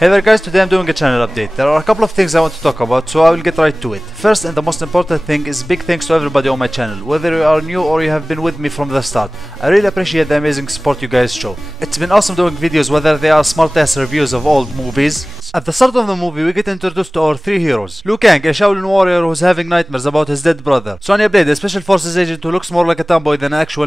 Hey there guys, today I'm doing a channel update. There are a couple of things I want to talk about, so I will get right to it. First and the most important thing is big thanks to everybody on my channel, whether you are new or you have been with me from the start. I really appreciate the amazing support you guys show. It's been awesome doing videos whether they are smart ass reviews of old movies. At the start of the movie, we get introduced to our three heroes. Liu Kang, a Shaolin warrior who's having nightmares about his dead brother. Sonya Blade, a special forces agent who looks more like a tomboy than an actual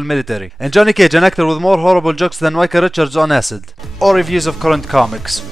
military. And Johnny Cage, an actor with more horrible jokes than Michael Richards on acid. Or reviews of current comics.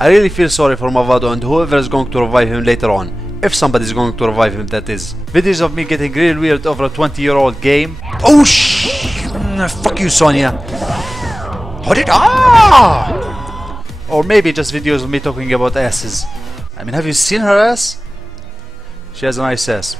I really feel sorry for Mavado and whoever is going to revive him later on. If somebody is going to revive him, that is. Videos of me getting real weird over a 20 year old game. Oh sh! Fuck you, Sonya! Hold it ah! Or maybe just videos of me talking about asses. I mean, have you seen her ass? She has a nice ass.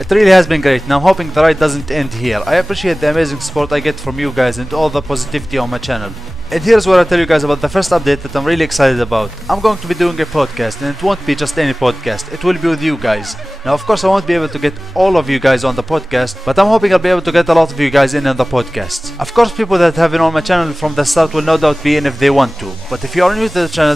It really has been great and I'm hoping the ride doesn't end here. I appreciate the amazing support I get from you guys and all the positivity on my channel. And here's what I tell you guys about the first update that I'm really excited about. I'm going to be doing a podcast and it won't be just any podcast, it will be with you guys. Now of course I won't be able to get all of you guys on the podcast, but I'm hoping I'll be able to get a lot of you guys in on the podcast. Of course people that have been on my channel from the start will no doubt be in if they want to, but if you are new to the channel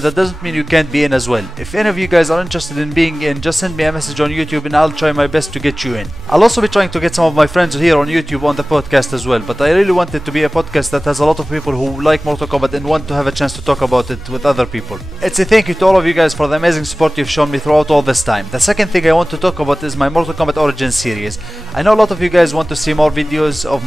that doesn't mean you can't be in as well. If any of you guys are interested in being in, just send me a message on YouTube and I'll try my best to get you in. I'll also be trying to get some of my friends here on YouTube on the podcast as well, but I really want it to be a podcast that has a lot of people who like Mortal Kombat and want to have a chance to talk about it with other people. It's a thank you to all of you guys for the amazing support you've shown me throughout all this time. The second thing I want to talk about is my Mortal Kombat Origins series. I know a lot of you guys want to see more videos of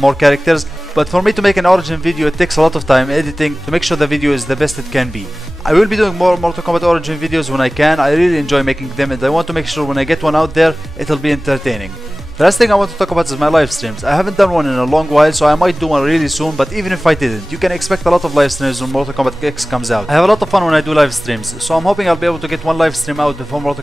more characters, but for me to make an origin video it takes a lot of time editing to make sure the video is the best it can be. I will be doing more Mortal Kombat Origin videos when I can, I really enjoy making them and I want to make sure when I get one out there, it'll be entertaining. The last thing I want to talk about is my live streams. I haven't done one in a long while, so I might do one really soon, but even if I didn't, you can expect a lot of live streams when Mortal Kombat X comes out. I have a lot of fun when I do live streams, so I'm hoping I'll be able to get one live stream out before Mortal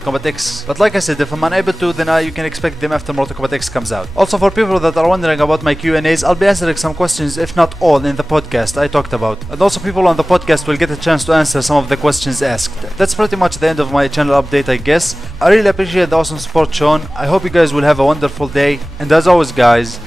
Kombat X. But like I said, if I'm unable to, then I, you can expect them after Mortal Kombat X comes out. Also, for people that are wondering about my Q&As, I'll be answering some questions, if not all, in the podcast I talked about. And also people on the podcast will get a chance to answer some of the questions asked. That's pretty much the end of my channel update, I guess. I really appreciate the awesome support shown. I hope you guys will have a wonderful day, and as always guys,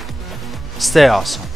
stay awesome.